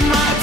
my